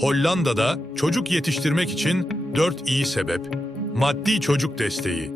Hollanda'da çocuk yetiştirmek için 4 iyi sebep. Maddi çocuk desteği.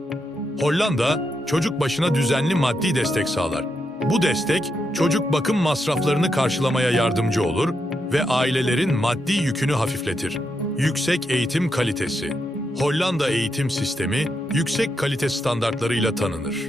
Hollanda, çocuk başına düzenli maddi destek sağlar. Bu destek, çocuk bakım masraflarını karşılamaya yardımcı olur ve ailelerin maddi yükünü hafifletir. Yüksek eğitim kalitesi. Hollanda eğitim sistemi, yüksek kalite standartlarıyla tanınır.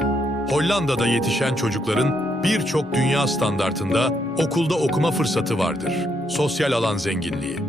Hollanda'da yetişen çocukların birçok dünya standartında okulda okuma fırsatı vardır. Sosyal alan zenginliği.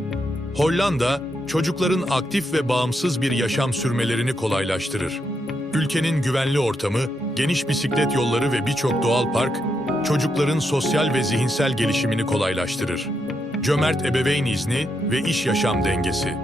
Hollanda, çocukların aktif ve bağımsız bir yaşam sürmelerini kolaylaştırır. Ülkenin güvenli ortamı, geniş bisiklet yolları ve birçok doğal park, çocukların sosyal ve zihinsel gelişimini kolaylaştırır. Cömert ebeveyn izni ve iş yaşam dengesi.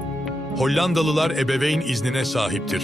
Hollandalılar ebeveyn iznine sahiptir.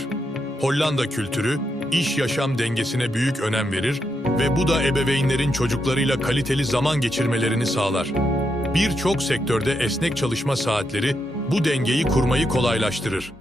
Hollanda kültürü, iş yaşam dengesine büyük önem verir ve bu da ebeveynlerin çocuklarıyla kaliteli zaman geçirmelerini sağlar. Birçok sektörde esnek çalışma saatleri bu dengeyi kurmayı kolaylaştırır.